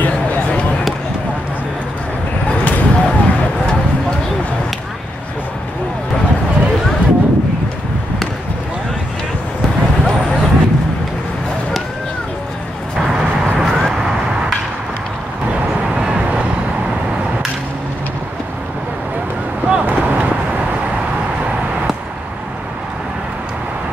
Yeah.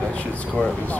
That should score at least.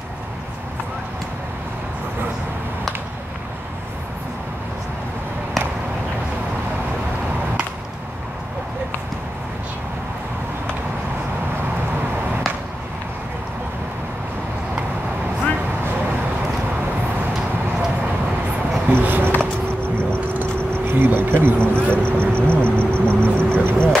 He's, you know, he like Teddy's one of the better players now, and one of the guys are out.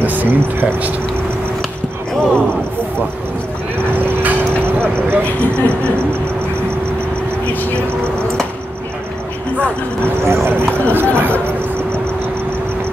The same text. Oh, fuck.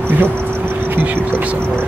You know, he shoots up somewhere.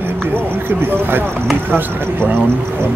Yeah, dude, you could be. I, me personally, Brown, um,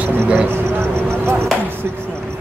something like that.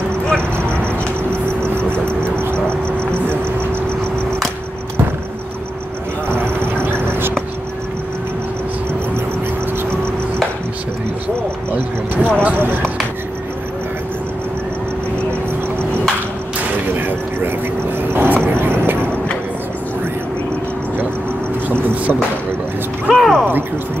Something, something that way about his Lakers thing.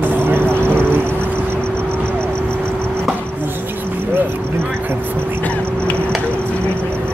Was it just me? or was it Kind of funny.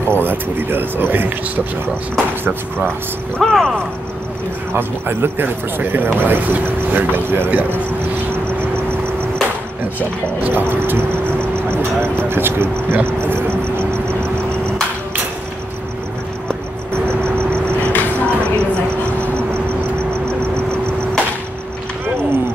Oh, that's what he does. Okay. he steps across. He steps across. I was. I looked at it for a second. and I'm like, there he goes. Yeah, there Yeah. he goes. good. Yeah.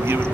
Give it.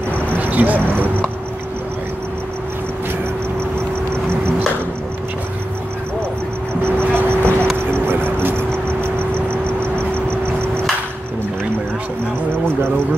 Little marine layer something. Oh, that one got over.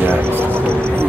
Yeah.